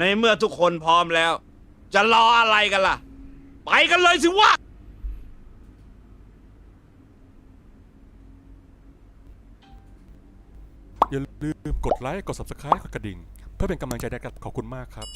ในเมื่อทุกคนพร้อมแล้ว จะรออะไรกันล่ะ ไปกันเลยสิวะ อย่าลืมกดไลค์กด subscribe กดกระดิ่ง เพื่อเป็นกำลังใจในการขอบคุณมากครับ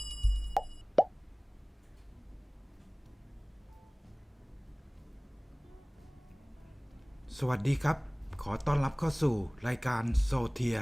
สวัสดีครับ ขอต้อนรับเข้าสู่รายการโซเทีย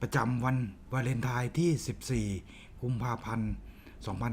ประจำวันวาเลนไทน์ที่ 14 กุมภาพันธ์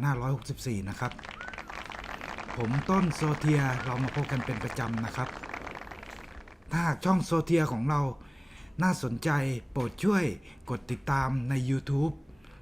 2564 นะครับ ผมต้นโซเทียเรามาพบกันเป็นประจำนะครับ ถ้าหากช่องโซเทียของเราน่าสนใจโปรดช่วยกดติดตามใน YouTube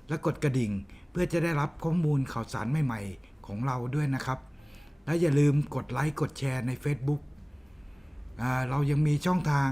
และกดกระดิ่งเพื่อจะได้รับข้อมูลข่าวสารใหม่ๆ ของเราด้วยนะครับ และอย่าลืมกดไลค์กดแชร์ใน Facebook เรายังมีช่องทาง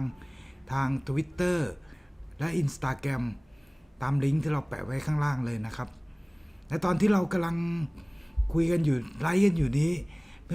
ทาง Twitter และ Instagram ตามลิงก์ที่เราแปะไว้ข้างล่างเลยนะครับ และตอนที่เรากำลังคุยกันอยู่ไลฟ์กันอยู่นี้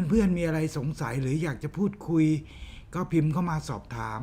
เพื่อนๆมีอะไรสงสัยหรืออยากจะพูดคุย ก็พิมพ์เข้ามาสอบถาม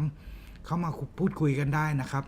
เข้ามาพูดคุยกันได้นะครับ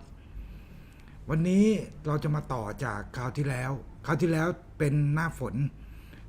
วันนี้เราจะมาต่อจากคราวที่แล้วคราวที่แล้วเป็นหน้าฝน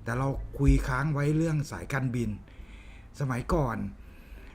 แต่เราคุยค้างไว้เรื่องสายการบิน สมัยก่อน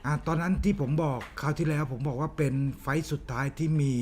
อตอนนั้นที่ผมบอกคราวที่แล้ว ผมบอกว่าเป็นไฟสุดท้ายที่มี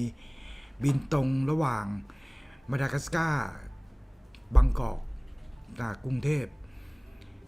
บินตรงระหว่างมาดากัสการ์ บางกอกจากกรุงเทพ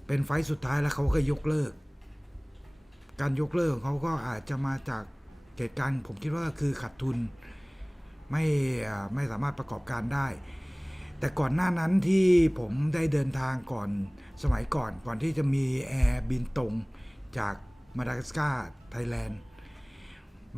เป็นไฟสุดท้ายแล้วเขาก็ยกเลิก การยกเลิกของเขาก็อาจจะมาจากเหตุการณ์ผมคิดว่าคือขาดทุนไม่ไม่สามารถประกอบการได้ แต่ก่อนหน้านั้นที่ผมได้เดินทางก่อนสมัยก่อนก่อนที่จะมีแอร์บินตรงจากมาดากัสการ์ไทยแลนด์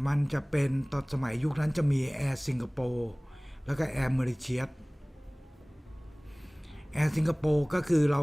มันจะเป็นตอนสมัยยุคนั้นจะมีแอร์สิงคโปร์แล้วก็แอร์เมริเชียส แอร์สิงคโปร์ก็คือเรา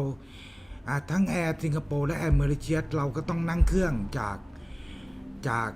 ทั้งแอร์สิงคโปร์และแอร์เมริเชียสเราก็ต้องนั่งเครื่องจากจาก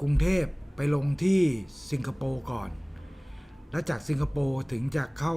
กรุงเทพไปลงที่สิงคโปร์ก่อน แล้วจากสิงคโปร์ถึงจะเข้า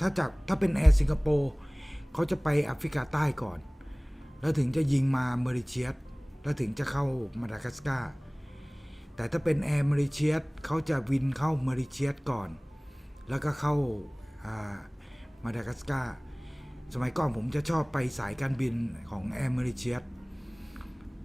ถ้าจากถ้าเป็นแอร์สิงคโปร์เขาจะไปแอฟริกาใต้ก่อน แล้วถึงจะยิงมาเมริเชียสแล้วถึงจะเข้ามาดากัสการ์แต่ถ้าเป็นแอร์เมริเชียสเขาจะวินเข้าเมริเชียสก่อน แล้วก็เข้าอ่า มาดากัสการ์สมัยก่อนผมจะชอบไปสายการบินของแอร์เมริเชียส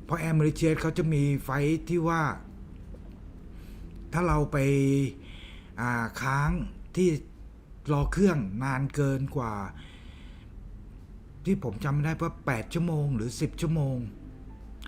เพราะแอร์เมริเชียสเขาจะมีไฟที่ว่า ถ้าเราไปาค้างที่รอเครื่องนานเกินกว่า ที่ผมจำไม่ได้ว่า 8 ชั่วโมงหรือ 10 ชั่วโมง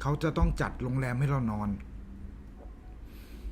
เขาจะต้องจัดโรงแรมให้เรานอน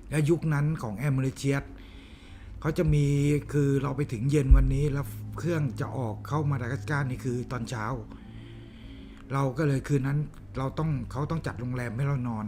และยุคนั้นของแอมเมริเชียสเขาจะมีคือเราไปถึงเย็นวันนี้แล้วเครื่องจะออกเข้ามาดากัสการ์นี่คือตอนเช้า เราก็เลยคืนนั้นเราต้องเขาต้องจัดโรงแรมให้เรานอน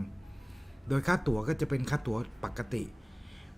โดยค่าตั๋วก็จะเป็นค่าตั๋วปกติ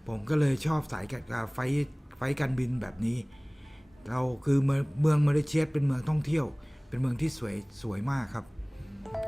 ผมก็เลยชอบสายการไฟไฟการบินแบบนี้ เราคือเมืองเมืองมาเลเซียสเป็นเมืองท่องเที่ยว เป็นเมืองที่สวยสวยมากครับ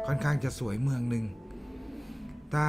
ค่อนข้างจะสวยเมืองหนึ่งถ้า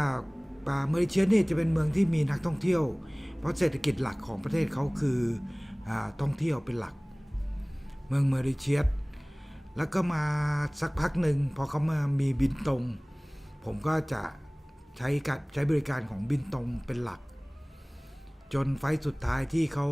ป่ามาเลเซียสนี่จะเป็นเมืองที่มีนักท่องเที่ยว เพราะเศรษฐกิจหลักของประเทศเขาคืออท่องเที่ยวเป็นหลัก เมืองมาเลเซียสแล้วก็มาสักพักหนึ่งพอเขามามีบินตรง ผมก็จะใช้การใช้บริการของบินตรงเป็นหลัก จนไฟสุดท้ายที่เขา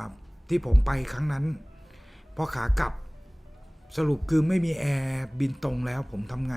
าที่ผมไปครั้งนั้น พอขากลับสรุปคือไม่มีแอร์บินตรงแล้วผมทำไง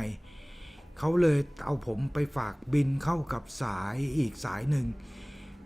เขาเลยเอาผมไปฝากบินเข้ากับสายอีกสายหนึ่ง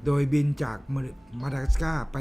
โดยบินจากมาดากัสการ์ไป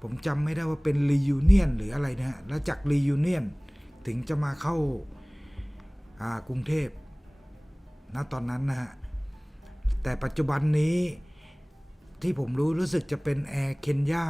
ผมจำไม่ได้ว่าเป็นรียูเนียนหรืออะไรนะฮะแล้วจากรียูเนียนถึงจะมาเข้าากรุงเทพณตอนนั้นนะฮะ แต่ปัจจุบันนี้ที่ผมรู้รู้สึกจะเป็นแอร์เคนยา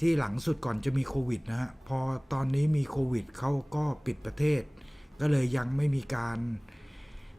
ที่หลังสุดก่อนจะมีโควิดนะฮะ พอตอนนี้มีโควิดเขาก็ปิดประเทศ ก็เลยยังไม่มีการ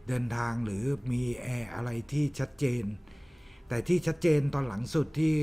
เดินทางหรือมีแอร์อะไรที่ชัดเจน แต่ที่ชัดเจนตอนหลังสุดที่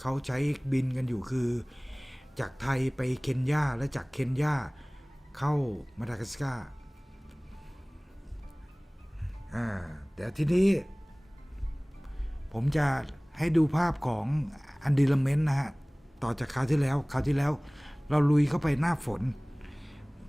เขาใช้บินกันอยู่คือ จากไทยไปเคนยาและจากเคนยาเข้ามาดากัสการ์อ่าแต่ทีนี้ ผมจะให้ดูภาพของอันดีลเมนต์นะฮะ ต่อจากคราวที่แล้วคราวที่แล้ว เราลุยเข้าไปหน้าฝน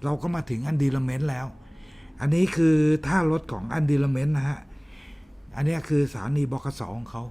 เราก็มาถึงอันดีลเมนต์แล้ว อันนี้คือท่ารถของอันดีลเมนต์นะฮะ อันนี้คือสถานีบกสของเขา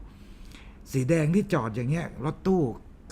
สีแดงที่จอดอย่างเงี้ยรถตู้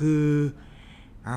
คืออ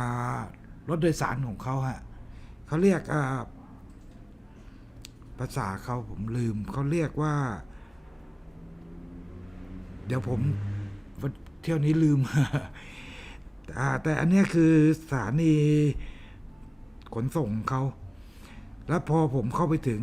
รถโดยสารของเขาฮะเขาเรียกภาษาเขาผมลืมเขาเรียกว่า เดี๋ยวผมเที่ยวนี้ลืมแต่อันเนี้ยคือสถานีขนส่งของเขา แล้วพอผมเข้าไปถึง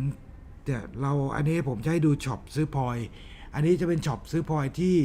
เนี่ยเราอันนี้ผมจะให้ดูช็อปซื้อพลอย อันนี้จะเป็นช็อปซื้อพลอยที่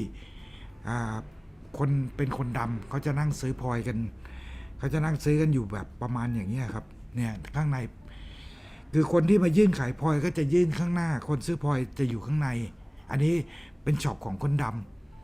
คนเป็นคนดำเขาจะนั่งซื้อพลอยกัน เขาจะนั่งซื้อกันอยู่แบบประมาณอย่างเงี้ยครับ เนี่ยข้างใน คือคนที่มายื่นขายพลอยก็จะยื่นข้างหน้า คนซื้อพลอยจะอยู่ข้างใน อันนี้เป็นช็อปของคนด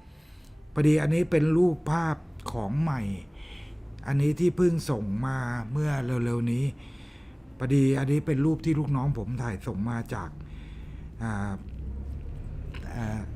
ำพอดีอันนี้เป็นรูปภาพของใหม่ อันนี้ที่เพิ่งส่งมาเมื่อเร็วๆนี้พอดีอันนี้เป็นรูปที่ลูกน้องผมถ่ายส่งมาจาก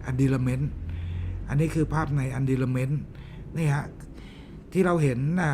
อันดีลเมนต์ อันนี้คือภาพในอันดีลเมนต์นี่ฮะที่เราเห็นอ่า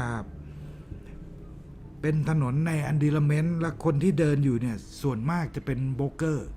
เป็นถนนในอันดีลเมนต์และคนที่เดินอยู่เนี่ยส่วนมากจะเป็นโบเกอร์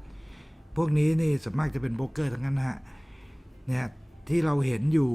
พวกนี้นี่ส่วนมากจะเป็นโบเกอร์ทั้งนั้นฮะเนี่ยที่เราเห็นอยู่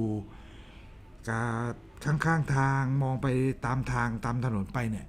กับข้างๆทางมองไปตามทางตามถนนไปเนี่ย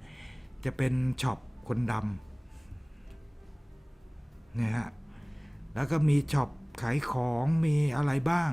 จะเป็นช็อปคนดำเนี่ยฮะแล้วก็มีช็อปขายของมีอะไรบ้าง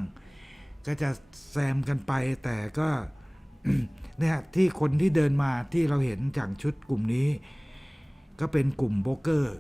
ก็จะแซมกันไปแต่ก็เนี่ยที่คนที่เดินมาที่เราเห็นจากชุดกลุ่มนี้ ก็เป็นกลุ่มโบเกอร์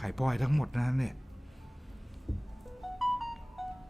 ขายพลอยทั้งหมดนะเนี่ย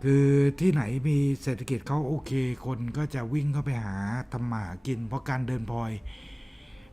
คือที่ไหนมีเศรษฐกิจเขาโอเค คนก็จะวิ่งเข้าไปหาทำมาหากิน เพราะการเดินพลอย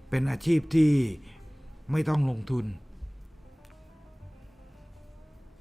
เป็นอาชีพที่ไม่ต้องลงทุน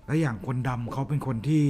และอย่างคนดำเขาเป็นคนที่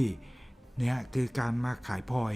เนี่ยคือการมาขายพลอย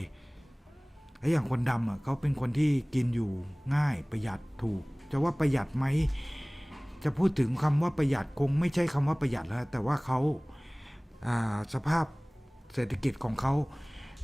และอย่างคนดำอะเขาเป็นคนที่กินอยู่ง่ายประหยัดถูก จะว่าประหยัดไหมจะพูดถึงคำว่าประหยัดคงไม่ใช่คำว่าประหยัดแล้ว แต่ว่าเขาาสภาพเศรษฐกิจของเขา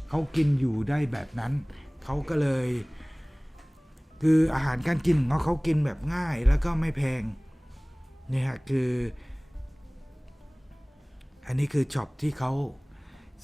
เขากินอยู่ได้แบบนั้น เขาก็เลย คืออาหารการกินของเขาเขากินแบบง่ายแล้วก็ไม่แพงเนี่ยฮะคือ อันนี้คือช็อปที่เขา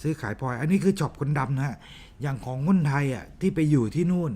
ซื้อขายพลอย อันนี้คือช็อปคนดำนะฮะอย่างของคนไทยอะที่ไปอยู่ที่นู่น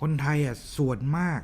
คนไทยอะส่วนมาก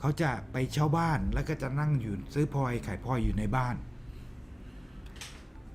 เขาจะไปเช่าบ้านแล้วก็จะนั่งอยู่ซื้อพลอยขายพลอยอยู่ในบ้าน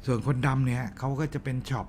ส่วนคนดำเนี่ยเขาก็จะเป็นช็อป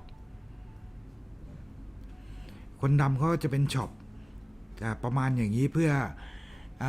คนดำเขาก็จะเป็นช็อปประมาณอย่างนี้เพื่ออ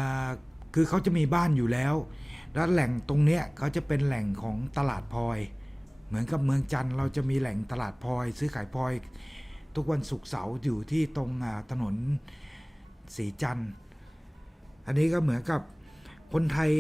คือเขาจะมีบ้านอยู่แล้ว แล้วแหล่งตรงเนี้ยเขาจะเป็นแหล่งของตลาดพลอย เหมือนกับเมืองจันทร์เราจะมีแหล่งตลาดพลอย ซื้อขายพลอย ทุกวันศุกร์เสาร์อยู่ที่ตรงถนนสีจันทร์อันนี้ก็เหมือนกับคนไทย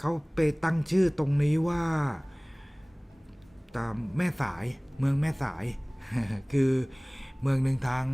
เขาไปตั้งชื่อตรงนี้ว่าตามแม่สายเมืองแม่สาย คือเมืองหนึ่งทาง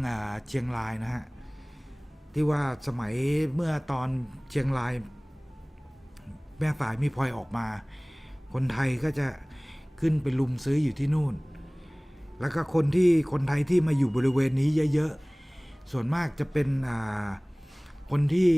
เชียงรายนะฮะที่ว่าสมัยเมื่อตอนเชียงราย แม่สายมีพลอยออกมา คนไทยก็จะ ขึ้นไปลุมซื้ออยู่ที่นู่น แล้วก็คนที่คนไทยที่มาอยู่บริเวณนี้เยอะๆ ส่วนมากจะเป็นอ่าคนที่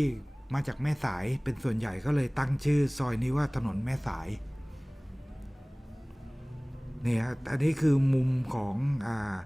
มาจากแม่สายเป็นส่วนใหญ่ก็เลยตั้งชื่อซอยนี้ว่าถนนแม่สายเนี่ยฮะอันนี้คือมุมของอ่า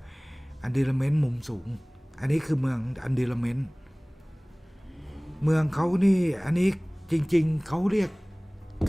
อันดีลเมนต์มุมสูง อันนี้คือเมืองอันดีลเมนต์เมืองเขานี่อันนี้จริง ๆเขาเรียก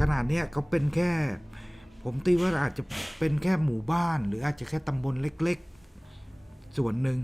ขนาดเนี้ยเขาเป็นแค่ ผมตีว่าอาจจะเป็นแค่หมู่บ้าน หรืออาจจะแค่ตำบลเล็กๆ ส่วนหนึ่ง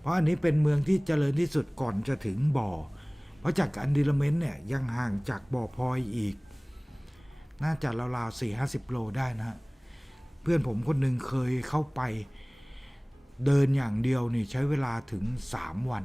เพราะอันนี้เป็นเมืองที่เจริญที่สุดก่อนจะถึงบ่อ เพราะจากอันดีลเมนต์เนี่ยยังห่างจากบ่อพลอยอีก น่าจะราวๆสี่ห้าสิบโลได้นะฮะเพื่อนผมคนหนึ่งเคยเข้าไปเดินอย่างเดียวนี่ใช้เวลาถึงสามวัน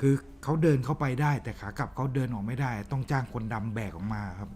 คือเขาเดินเข้าไปได้ แต่ขากลับเขาเดินออกไม่ได้ ต้องจ้างคนดำแบกออกมาครับ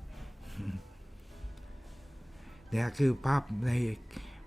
เนี่ยคือภาพใน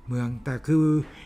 เมืองแต่คือ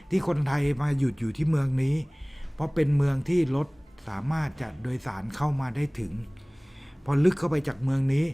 ที่คนไทยมาหยุดอยู่ที่เมืองนี้ เพราะเป็นเมืองที่รถสามารถจะโดยสารเข้ามาได้ถึง พอลึกเข้าไปจากเมืองนี้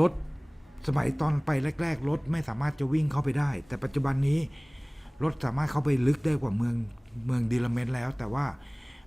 รถสมัยตอนไปแรก ๆ รถไม่สามารถจะวิ่งเข้าไปได้ แต่ปัจจุบันนี้รถสามารถเข้าไปลึกได้กว่าเมืองเมืองดีลเมนต์แล้ว แต่ว่า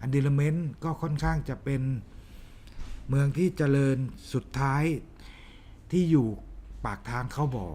อันดีลเมนต์ก็ค่อนข้างจะเป็นเมืองที่เจริญสุดท้ายที่อยู่ปากทางเข้าบ่อ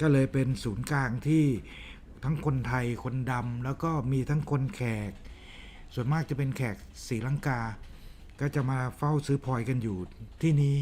ก็เลยเป็นศูนย์กลางที่ทั้งคนไทยคนดำแล้วก็มีทั้งคนแขก ส่วนมากจะเป็นแขกศรีลังกา ก็จะมาเฝ้าซื้อพลอยกันอยู่ที่นี่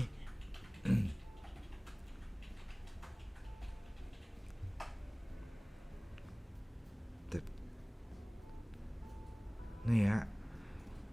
นี่ฮะ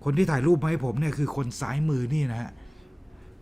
คนที่ถ่ายรูปมาให้ผมเนี่ยคือคนซ้ายมือนี่นะฮะ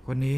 คนนี้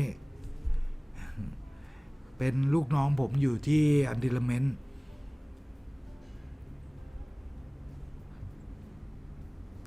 เป็นลูกน้องผมอยู่ที่อันดิลเมนต์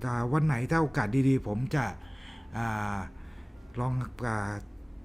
แต่วันไหนถ้าโอกาสดีๆ ผมจะอลองอ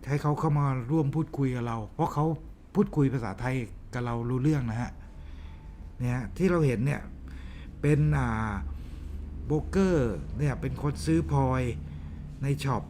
ให้เขาเข้ามาร่วมพูดคุยกับเรา เพราะเขาพูดคุยภาษาไทยกับเรารู้เรื่องนะฮะเนี่ยที่เราเห็นเนี่ยเป็นอ่าโบรกเกอร์เนี่ยเป็นคนซื้อพลอยในช็อป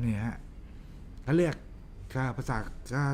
เนี่ยฮะเขาเรียกภาษาก็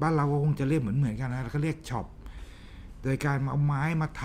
บ้านเราก็คงจะเรียกเหมือนเหมือนกันนะเขาเรียกช็อปโดยการเอาไม้มาท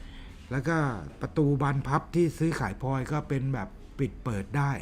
ำแล้วก็ประตูบานพับที่ซื้อขายพลอยก็เป็นแบบปิดเปิดได้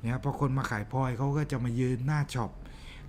เนี่ยพอคนมาขายพลอยเขาก็จะมายืนหน้าช็อป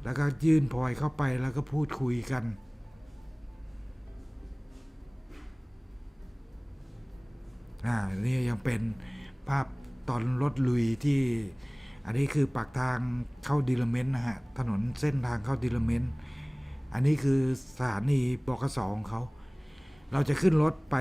แล้วก็ยื่นพลอยเข้าไปแล้วก็พูดคุยกันอ่านี่ยังเป็นภาพตอนรถลุยที่ อันนี้คือปากทางเข้าดิลเมนต์นะฮะ ถนนเส้นทางเข้าดิลเมนต์ อันนี้คือสถานีบกสองเขา เราจะขึ้นรถไป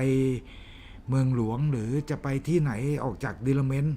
เมืองหลวงหรือจะไปที่ไหนออกจากดิลเมนต์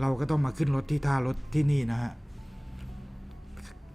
เราก็ต้องมาขึ้นรถที่ท่ารถที่นี่นะฮะ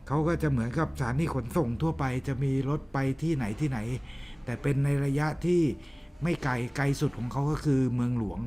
เขาก็จะเหมือนกับสถานีขนส่งทั่วไปจะมีรถไปที่ไหนที่ไหน แต่เป็นในระยะที่ไม่ไกลไกลสุดของเขาก็คือเมืองหลวง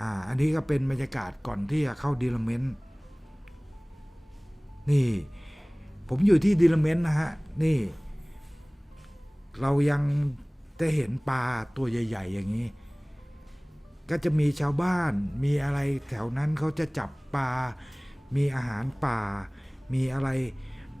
อ่า อันนี้ก็เป็นบรรยากาศก่อนที่จะเข้าดีลเมนต์นี่ ผมอยู่ที่ดีลเมนต์นะฮะ นี่ เรายังได้เห็นปลาตัวใหญ่ ๆ อย่างนี้ ก็จะมีชาวบ้าน มีอะไรแถวนั้นเขาจะจับปลา มีอาหารป่า มีอะไร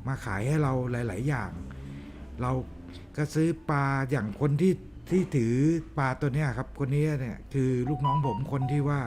มาขายให้เราหลาย ๆ อย่าง เราก็ซื้อปลาอย่างคนที่ ที่ถือปลาตัวเนี้ยครับ คนนี้เนี่ยคือลูกน้องผมคนที่ว่า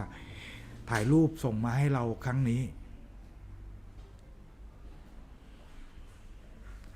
ถ่ายรูปส่งมาให้เราครั้งนี้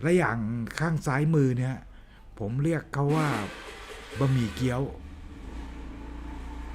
และอย่างข้างซ้ายมือเนี่ย ผมเรียกเขาว่าบะหมี่เกี๊ยว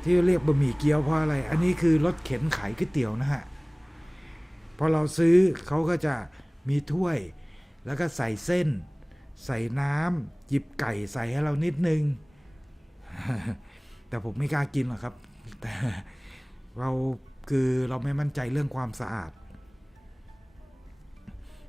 ที่เรียกบะหมี่เกี๊ยวเพราะอะไร อันนี้คือรถเข็นขายก๋วยเตี๋ยวนะฮะพอเราซื้อเขาก็จะมีถ้วยแล้วก็ใส่เส้น ใส่น้ำหยิบไก่ใส่ให้เรานิดนึง แต่ผมไม่กล้ากินหรอกครับ แต่เราคือเราไม่มั่นใจเรื่องความสะอาด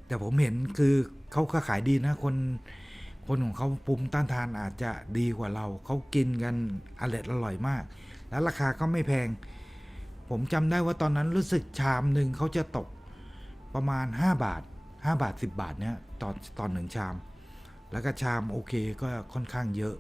แต่ผมเห็นคือเขาขายดีนะ คนคนของเขาภูมิต้านทานอาจจะดีกว่าเรา เขากินกันอร่อยอร่อยมาก แล้วราคาก็ไม่แพง ผมจำได้ว่าตอนนั้นรู้สึกชามหนึ่งเขาจะตกประมาณ 5 บาท 5 บาท 10 บาทเนี่ยตอนตอนหนึ่งชาม แล้วก็ชามโอเคก็ค่อนข้างเยอะ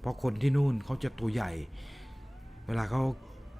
เพราะคนที่นู่นเขาจะตัวใหญ่ เวลาเขา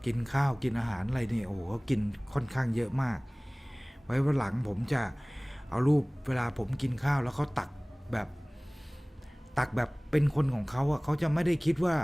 กินข้าวกินอาหารอะไรเนี่ยโอ้โหเขากินค่อนข้างเยอะมาก ไว้วันหลังผมจะเอารูปเวลาผมกินข้าวแล้วเขาตักแบบตักแบบเป็นคนของเขาอะเขาจะไม่ได้คิดว่า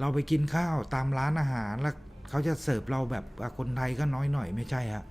เราไปกินข้าวตามร้านอาหารแล้วเขาจะเสิร์ฟเราแบบคนไทยก็น้อยหน่อยไม่ใช่ฮะ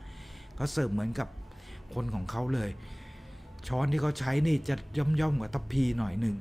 เขาเสิร์ฟเหมือนกับคนของเขาเลย ช้อนที่เขาใช้นี่จะย่อมย่อมๆกว่าทัพพีหน่อยหนึ่ง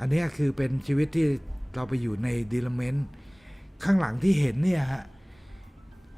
อันนี้คือเป็นชีวิตที่เราไปอยู่ในดีลเมนต์ข้างหลังที่เห็นเนี่ยฮะ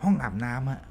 ห้องอาบน้ำฮะ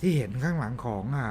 ที่เห็นข้างหลังของอ่า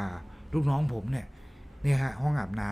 ลูกน้องผมเนี่ยเนี่ยฮะห้องอาบน้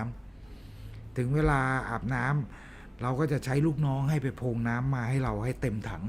ำถึงเวลาอาบน้ำเราก็จะใช้ลูกน้องให้ไปพงน้ำมาให้เราให้เต็มถัง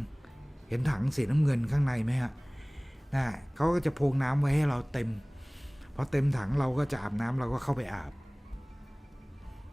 เห็นถังสีน้ำเงินข้างในไหมฮะ นะเขาก็จะพงน้ำไว้ให้เราเต็ม พอเต็มถังเราก็จะอาบน้ำเราก็เข้าไปอาบ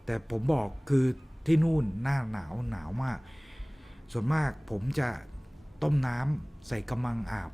แต่ผมบอกคือที่นู่นหน้าหนาวหนาวมาก ส่วนมากผมจะต้มน้ำใส่กำมังอาบ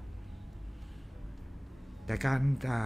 แต่การา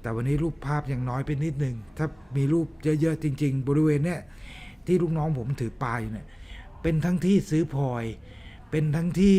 แต่วันนี้รูปภาพยังน้อยไปนิดนึง ถ้ามีรูปเยอะๆจริง ๆ บริเวณเนี้ยที่ลูกน้องผมถือปลายเนี่ยเป็นทั้งที่ซื้อพลอย เป็นทั้งที่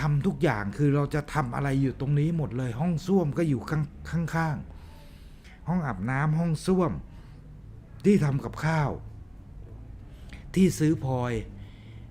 ทำทุกอย่างคือเราจะทำอะไรอยู่ตรงนี้หมดเลยห้องส้วมก็อยู่ข้างข้างๆห้องอาบน้ำห้องส้วม ที่ทำกับข้าว ที่ซื้อพลอย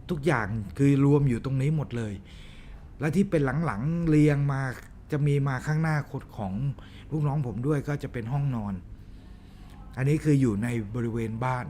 ทุกอย่างคือรวมอยู่ตรงนี้หมดเลย และที่เป็นหลังๆเรียงมาจะมีมาข้างหน้าคดของลูกน้องผมด้วยก็จะเป็นห้องนอน อันนี้คืออยู่ในบริเวณบ้าน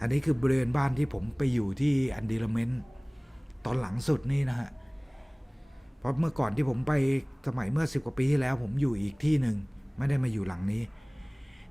อันนี้คือบริเวณบ้านที่ผมไปอยู่ที่อันดีลเมนต์ ตอนหลังสุดนี่นะฮะ เพราะเมื่อก่อนที่ผมไปสมัยเมื่อสิบกว่าปีที่แล้ว ผมอยู่อีกที่หนึ่งไม่ได้มาอยู่หลังนี้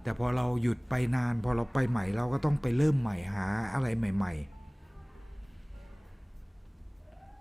แต่พอเราหยุดไปนาน พอเราไปใหม่เราก็ต้องไปเริ่มใหม่หาอะไรใหม่ ๆ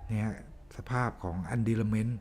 เนี่ยสภาพของอันดีลเมนต์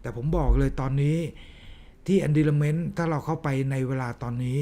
แต่ผมบอกเลยตอนนี้ที่อันดีลเมนต์ถ้าเราเข้าไปในเวลาตอนนี้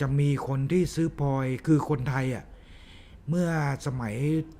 จะมีคนที่ซื้อพลอยคือคนไทยอะ่ะเมื่อสมัย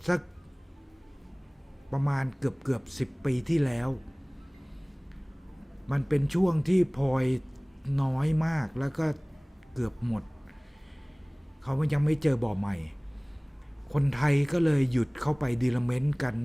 สักประมาณเกือบเกือบสิบปีที่แล้ว มันเป็นช่วงที่พลอยน้อยมากแล้วก็เกือบหมด เขายังไม่เจอบ่อใหม่ คนไทยก็เลยหยุดเข้าไปดีลเมนต์กัน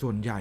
ส่วนใหญ่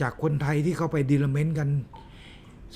จากคนไทยที่เข้าไปดีลเมนต์กัน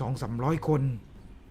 สองสามร้อยคน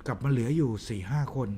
กลับมาเหลืออยู่สี่ห้าคน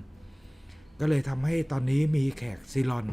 ก็เลยทำให้ตอนนี้มีแขกซีลอน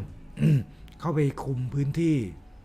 เข้าไปคุมพื้นที่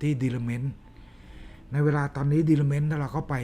ที่ดีลเมนต์ในเวลาตอนนี้ดีลเมนต์ถ้าเราเข้าไป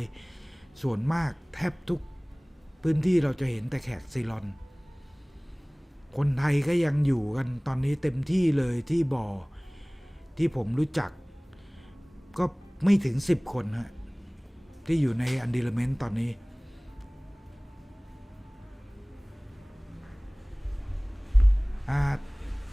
ส่วนมากแทบทุกพื้นที่เราจะเห็นแต่แขกซีลอน คนไทยก็ยังอยู่กันตอนนี้เต็มที่เลยที่บ่อที่ผมรู้จัก ก็ไม่ถึงสิบคนฮะที่อยู่ในอันดีลเมนต์ตอนนี้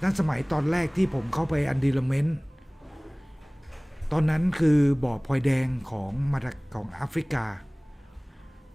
นั่นสมัยตอนแรกที่ผมเข้าไปอันดีลเมนต์ตอนนั้นคือบ่อพลอยแดงของมาดาของแอฟริกา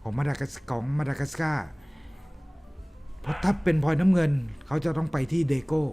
ของมาดากัสของมาดากัสกาเพราะถ้าเป็นพลอยน้ำเงิน เขาจะต้องไปที่เดโก้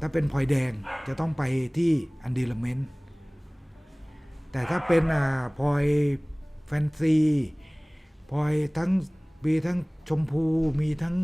ถ้าเป็นพลอยแดงจะต้องไปที่อันดีลเมนต์แต่ถ้าเป็นอ่าพลอยแฟนซีพลอยทั้งมีทั้งชมพูมีทั้ง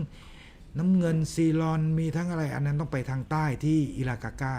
น้ำเงินซีลอนมีทั้งอะไร อันนั้นต้องไปทางใต้ที่อิลากาก้า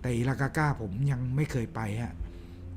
แต่อิลากาก้าผมยังไม่เคยไปฮะ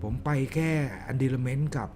ผมไปแค่อันดิลเมนต์กับ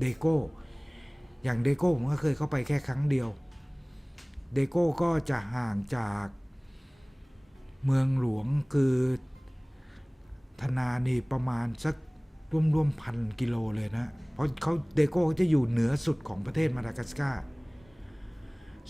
เดโก้ อย่างเดโก้ผมก็เคยเข้าไปแค่ครั้งเดียว เดโก้ก็จะห่างจากเมืองหลวงคือธนานี่ประมาณสักร่วมๆพันกิโลเลยนะ เพราะเขาเดโก้เขาจะอยู่เหนือสุดของประเทศมาดากัสการ์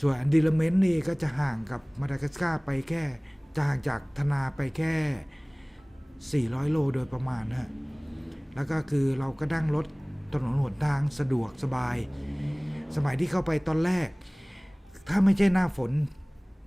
ส่วนอันดิลเมนต์นี่ก็จะห่างกับมาดากัสการ์ไปแค่จะห่างจากธนาไปแค่ 400 โลโดยประมาณนะฮะแล้วก็คือเราก็นั่งรถถนนหนทางสะดวกสบาย สมัยที่เข้าไปตอนแรก ถ้าไม่ใช่หน้าฝน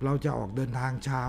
เราจะออกเดินทางเช้า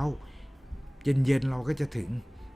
เย็นๆเราก็จะถึง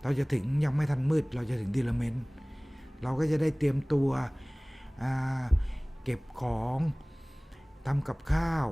เราจะถึงยังไม่ทันมืด เราจะถึงดิลเมนต์เราก็จะได้เตรียมตัวเก็บของทำกับข้าว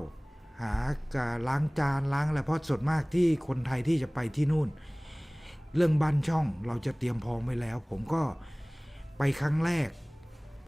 หากาล้างจานล้างอะไรเพราะส่วนมากที่คนไทยที่จะไปที่นู่น เรื่องบ้านช่องเราจะเตรียมพร้อมไว้แล้ว ผมก็ไปครั้งแรก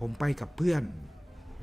ผมไปกับเพื่อน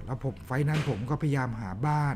แล้วผมไฟนั้นผมก็พยายามหาบ้าน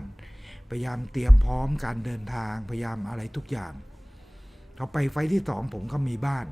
พยายามเตรียมพร้อมการเดินทางพยายามอะไรทุกอย่างพอไปไฟที่สองผมก็มีบ้าน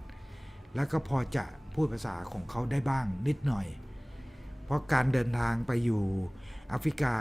แล้วก็พอจะพูดภาษาของเขาได้บ้างนิดหน่อย เพราะการเดินทางไปอยู่แอฟริกา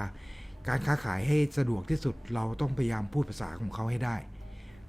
การค้าขายให้สะดวกที่สุดเราต้องพยายามพูดภาษาของเขาให้ได้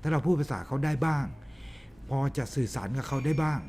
ถ้าเราพูดภาษาเขาได้บ้าง พอจะสื่อสารกับเขาได้บ้าง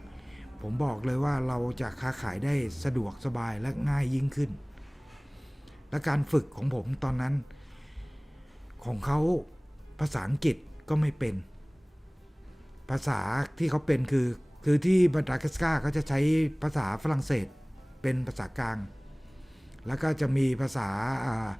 ผมบอกเลยว่าเราจะค้าขายได้สะดวกสบายและง่ายยิ่งขึ้น และการฝึกของผมตอนนั้น ของเขาภาษาอังกฤษก็ไม่เป็น ภาษาที่เขาเป็นคือคือที่มาดากัสกาเขาจะใช้ภาษาฝรั่งเศสเป็นภาษากลาง แล้วก็จะมีภาษาอ่า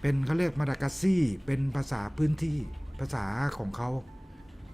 เป็นเขาเรียกมาดากัสซี่เป็นภาษาพื้นที่ภาษาของเขา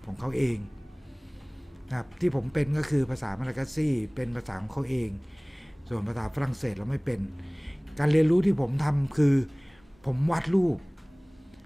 ของเขาเองนะครับที่ผมเป็นก็คือภาษามาดากัสซี่เป็นภาษาของเขาเอง ส่วนภาษาฝรั่งเศสเราไม่เป็น การเรียนรู้ที่ผมทำคือ ผมวาดรูป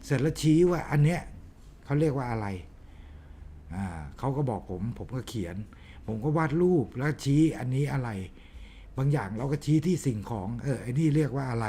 เสร็จแล้วชี้ว่าอันเนี้ยเขาเรียกว่าอะไรอ่าเขาก็บอกผมผมก็เขียน ผมก็วาดรูปแล้วชี้อันนี้อะไร บางอย่างเราก็ชี้ที่สิ่งของเออไอ้นี่เรียกว่าอะไร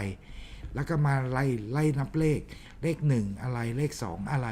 แล้วก็มาไล่ไล่นับเลข เลขหนึ่งอะไรเลขสองอะไร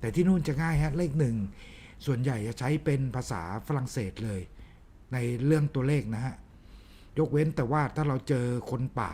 แต่ที่นู่นจะง่ายฮะเลขหนึ่งส่วนใหญ่จะใช้เป็นภาษาฝรั่งเศสเลย ในเรื่องตัวเลขนะฮะ ยกเว้นแต่ว่าถ้าเราเจอคนป่า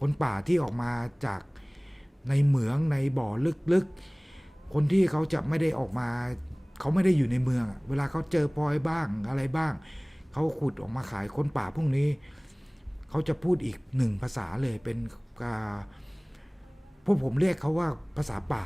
คนป่าที่ออกมาจากในเหมืองในบ่อลึกๆ คนที่เขาจะไม่ได้ออกมาเขาไม่ได้อยู่ในเมือง เวลาเขาเจอพลอยบ้างอะไรบ้าง เขาขุดออกมาขายคนป่าพวกนี้ เขาจะพูดอีกหนึ่งภาษาเลยเป็นพวกผมเรียกเขาว่าภาษาป่า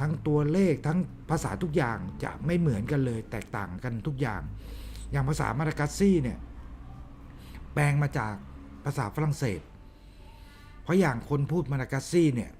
ทั้งตัวเลขทั้งภาษาทุกอย่างจะไม่เหมือนกันเลย แตกต่างกันทุกอย่าง อย่างภาษามาดากัสซี่เนี่ยแปลงมาจากภาษาฝรั่งเศส เพราะอย่างคนพูดมาดากัสซี่เนี่ย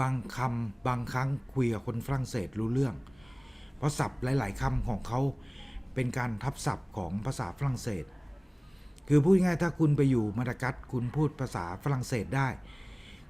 บางคำบางครั้งคุยกับคนฝรั่งเศสรู้เรื่อง เพราะศัพท์หลาย ๆคำของเขาเป็นการทับศัพท์ของภาษาฝรั่งเศส คือพูดง่ายถ้าคุณไปอยู่มาดากัสคุณพูดภาษาฝรั่งเศสได้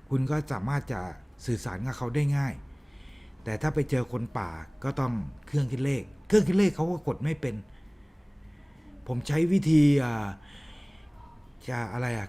คุณก็สามารถจะสื่อสารกับเขาได้ง่าย แต่ถ้าไปเจอคนป่าก็ต้องเครื่องคิดเลข เครื่องคิดเลขเขาก็กดไม่เป็น ผมใช้วิธีอ่าจะอะไรอะ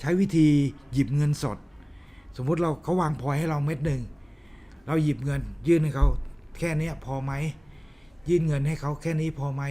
ใช้วิธีหยิบเงินสด สมมุติเราเขาวางพอยให้เราเม็ดหนึ่งเราหยิบเงิน ยื่นให้เขาแค่นี้พอไหมยื่นเงินให้เขาแค่นี้พอไหม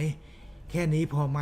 แค่นี้พอไหม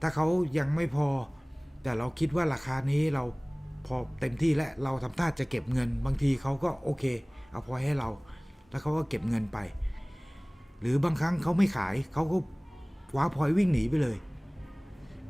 ถ้าเขายังไม่พอ แต่เราคิดว่าราคานี้เราพอเต็มที่และเราทำท่าจะเก็บเงิน บางทีเขาก็โอเค เอาพลอยให้เรา แล้วเขาก็เก็บเงินไป หรือบางครั้งเขาไม่ขายเขาก็คว้าพลอยวิ่งหนีไปเลย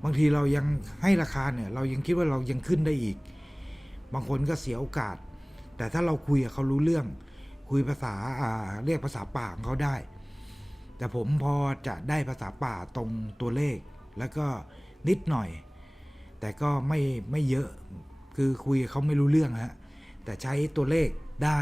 บางทีเรายังให้ราคาเนี่ย เรายังคิดว่าเรายังขึ้นได้อีก บางคนก็เสียโอกาส แต่ถ้าเราคุยกับเขารู้เรื่อง คุยภาษาอ่าเรียกภาษาป่าของเขาได้ แต่ผมพอจะได้ภาษาป่าตรงตัวเลข แล้วก็นิดหน่อย แต่ก็ไม่ไม่เยอะคือคุยเขาไม่รู้เรื่องฮะแต่ใช้ตัวเลขได้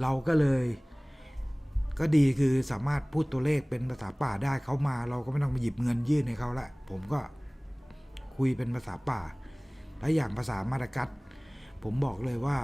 เราก็เลย ก็ดีคือสามารถพูดตัวเลขเป็นภาษาป่าได้เขามา เราก็ไม่ต้องมาหยิบเงินยื่นให้เขาละผมก็คุยเป็นภาษาป่า และอย่างภาษามาดากัสผมบอกเลยว่า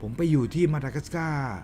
ผมไปอยู่ที่มาดากัสการ์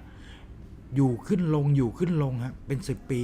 อยู่ขึ้นลงอยู่ขึ้นลงฮะเป็นสิบปี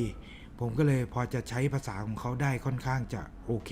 ผมก็เลยพอจะใช้ภาษาของเขาได้ค่อนข้างจะโอเค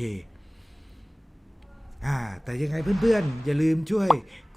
อ่า แต่ยังไงเพื่อนๆ อย่าลืมช่วย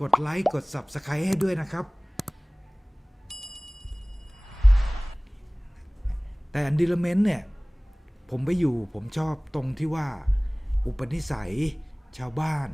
กดไลค์กด Subscribe ให้ด้วยนะครับ แต่อันดิลเมนต์เนี่ย ผมไปอยู่ผมชอบตรงที่ว่า อุปนิสัยชาวบ้าน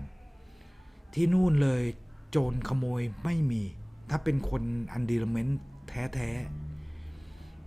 ที่นู่นเลยโจรขโมยไม่มี ถ้าเป็นคนอันดีลเมนต์แท้ ๆ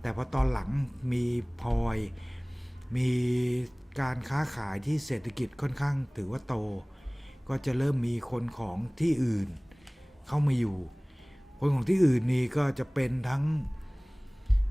แต่พอตอนหลังมีพลอย มีการค้าขายที่เศรษฐกิจค่อนข้างถือว่าโต ก็จะเริ่มมีคนของที่อื่นเข้ามาอยู่ คนของที่อื่นนี่ก็จะเป็นทั้ง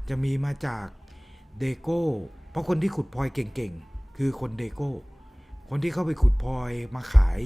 จะมีมาจากเดโก้ เพราะคนที่ขุดพลอยเก่งๆ คือคนเดโก้ คนที่เข้าไปขุดพลอยมาขาย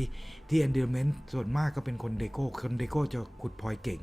ที่ e n d น r เมนต์ส่วนมากก็เป็นคนเดโก้ คนเดโก้จะขุดพลอยเก่ง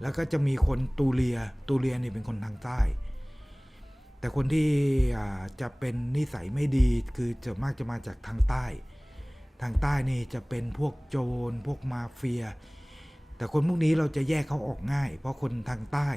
แล้วก็จะมีคนตูเรียตูเรียนี่เป็นคนทางใต้ แต่คนที่จะเป็นนิสัยไม่ดีคือจะมากจะมาจากทางใต้ ทางใต้นี่จะเป็นพวกโจรพวกมาเฟีย แต่คนพวกนี้เราจะแยกเขาออกง่าย เพราะคนทางใต้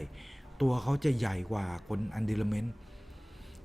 ตัวเขาจะใหญ่กว่าคนอันดิลเมนต์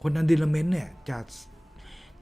คนอันดิลเมนต์เนี่ยจะ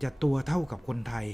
จะตัวเท่ากับคนไทย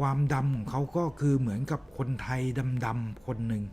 ความดำของเขาก็คือเหมือนกับคนไทยดำๆคนหนึ่ง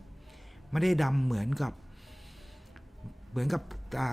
ไม่ได้ดำเหมือนกับ เหมือนกับ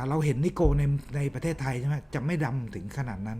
เราเห็นนิโกในในประเทศไทยใช่ไหมจะไม่ดำถึงขนาดนั้น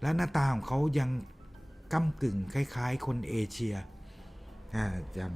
และหน้าตาของเขายังก้ากึ่งคล้าย ๆ คนเอเชียอ่าอย่าง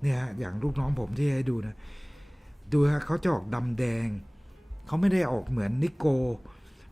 เนี่ยฮะอย่างลูกน้องผมที่ให้ดูนะ ดูฮะเขาจะออกดำแดง เขาไม่ได้ออกเหมือนนิโก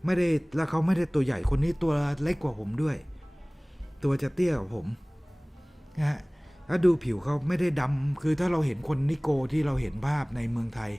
ไม่ได้แล้วเขาไม่ได้ตัวใหญ่คนนี้ตัวเล็กกว่าผมด้วย ตัวจะเตี้ยกว่าผมนะฮะแล้วดูผิวเขาไม่ได้ดำคือถ้าเราเห็นคนนิโกที่เราเห็นภาพในเมืองไทย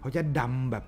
เขาจะดำแบบ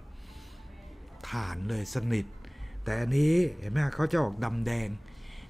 ฐานเลยสนิท แต่อันนี้เห็นไหมเขาจะออกดำแดง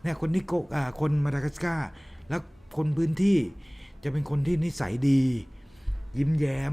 เนี่ยคนนิโกอ่าคนมาดากัสการ์แล้วคนพื้นที่จะเป็นคนที่นิสัยดี ยิ้มแย้ม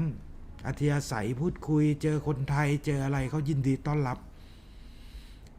อัธยาศัยพูดคุย เจอคนไทยเจออะไรเขายินดีต้อนรับ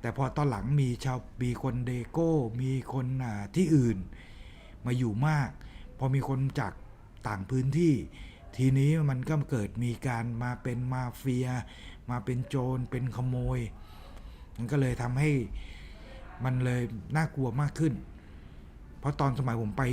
แต่พอตอนหลังมีชาวมีคนเดโก้ มีคนที่อื่น มาอยู่มาก พอมีคนจากต่างพื้นที่ ทีนี้มันก็เกิดมีการมาเป็นมาเฟีย มาเป็นโจรเป็นขโมย มันก็เลยทำให้มันเลยน่ากลัวมากขึ้น เพราะตอนสมัยผมไป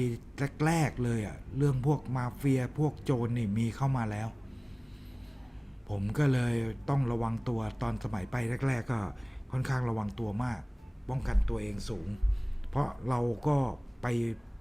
แรกๆเลยอะเรื่องพวกมาเฟียพวกโจรนี่มีเข้ามาแล้ว ผมก็เลยต้องระวังตัวตอนสมัยไปแรก ๆ ก็ค่อนข้างระวังตัวมาก ป้องกันตัวเองสูง เพราะเราก็ไป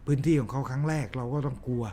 พื้นที่ของเขาครั้งแรกเราก็ต้องกลัว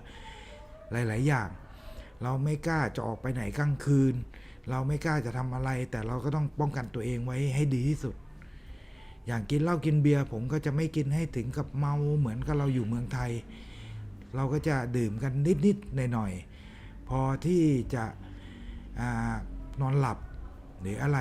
หลาย ๆ อย่าง เราไม่กล้าจะออกไปไหนกลางคืน เราไม่กล้าจะทำอะไร แต่เราก็ต้องป้องกันตัวเองไว้ให้ดีที่สุด อย่างกินเหล้ากินเบียร์ผมก็จะไม่กินให้ถึงกับเมาเหมือนกับเราอยู่เมืองไทย เราก็จะดื่มกันนิดๆหน่อยๆพอที่จะอนอนหลับหรืออะไร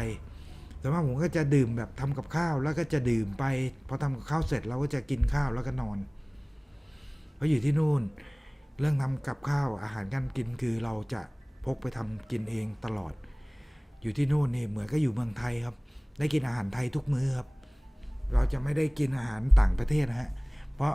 แต่ว่าผมก็จะดื่มแบบทำกับข้าวแล้วก็จะดื่มไปพอทำกับข้าวเสร็จเราก็จะกินข้าวแล้วก็นอนเพราะอยู่ที่นู่น เรื่องทำกับข้าวอาหารการกินคือเราจะพกไปทำกินเองตลอด อยู่ที่นู่นนี่เหมือนก็อยู่เมืองไทยครับ ได้กินอาหารไทยทุกมื้อครับ เราจะไม่ได้กินอาหารต่างประเทศนะฮะ เพราะ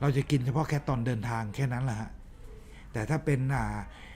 เราจะกินเฉพาะแค่ตอนเดินทางแค่นั้นแหละฮะ แต่ถ้าเป็นอ่า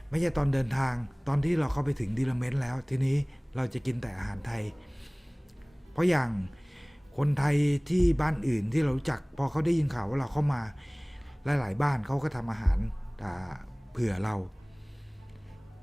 ไม่ใช่ตอนเดินทาง ตอนที่เราเข้าไปถึงดีลเมนต์แล้ว ทีนี้เราจะกินแต่อาหารไทย เพราะอย่างคนไทยที่บ้านอื่นที่เรารู้จักพอเขาได้ยินข่าวว่าเราเข้ามา หลายๆบ้านเขาก็ทำอาหาราเผื่อเรา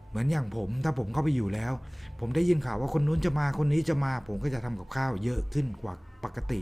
เหมือนอย่างผมถ้าผมเข้าไปอยู่แล้ว ผมได้ยินข่าวว่าคนนู้นจะมาคนนี้จะมา ผมก็จะทำกับข้าวเยอะขึ้นกว่าปกติ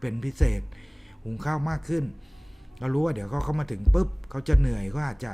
เป็นพิเศษ หุงข้าวมากขึ้น เรารู้ว่าเดี๋ยวเขาเข้ามาถึงปุ๊บเขาจะเหนื่อยก็อาจจะ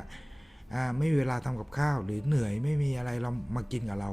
ไม่มีเวลาทำกับข้าวหรือเหนื่อยไม่มีอะไรเรามากินกับเรา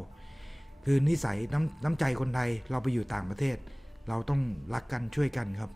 คือนิสัยน้ำน้ำใจคนไทยเราไปอยู่ต่างประเทศ เราต้องรักกันช่วยกันครับ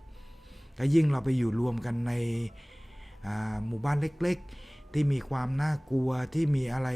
และยิ่งเราไปอยู่รวมกันใน หมู่บ้านเล็กๆ ที่มีความน่ากลัวที่มีอะไร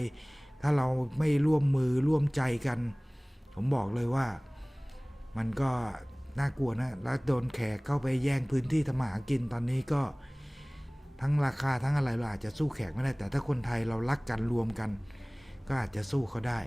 ถ้าเราไม่ร่วมมือร่วมใจกัน ผมบอกเลยว่า มันก็น่ากลัวนะแล้วโดนแขกเข้าไปแย่งพื้นที่ทำมาหากินตอนนี้ก็ทั้งราคาทั้งอะไรเราอาจจะสู้แขกไม่ได้ แต่ถ้าคนไทยเรารักกันรวมกัน ก็อาจจะสู้เขาได้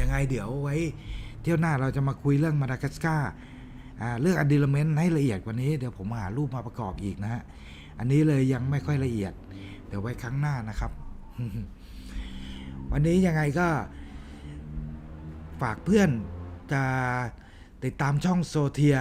ยังไงเดี๋ยวไว้ เที่ยวหน้าเราจะมาคุยเรื่องมาดากัสการ์เรื่องอะดีลเมนต์ให้ละเอียดกว่านี้ เดี๋ยวผมหารูปมาประกอบอีกนะฮะ อันนี้เลยยังไม่ค่อยละเอียด เดี๋ยวไว้ครั้งหน้านะครับ วันนี้ยังไงก็ ฝากเพื่อนจะติดตามช่องโซเทีย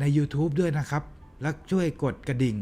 ใน YouTube ด้วยนะครับ แล้วช่วยกดกระดิ่ง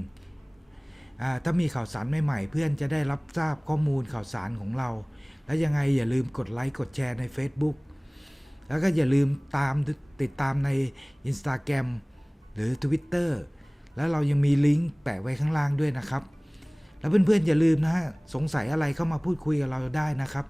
ถ้ามีข่าวสารใหม่ๆ เพื่อนจะได้รับทราบข้อมูลข่าวสารของเรา แล้วยังไงอย่าลืมกดไลค์ กดแชร์ใน Facebook แล้วก็อย่าลืมตามติดตามใน Instagram หรือ Twitter แล้วเรายังมีลิงก์แปะไว้ข้างล่างด้วยนะครับ แล้วเพื่อนๆอย่าลืมนะฮะสงสัยอะไรเข้ามาพูดคุยกับเราได้นะครับ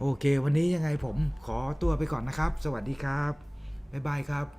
โอเค วันนี้ยังไงผมขอตัวไปก่อนนะครับ สวัสดีครับบ๊ายบายครับ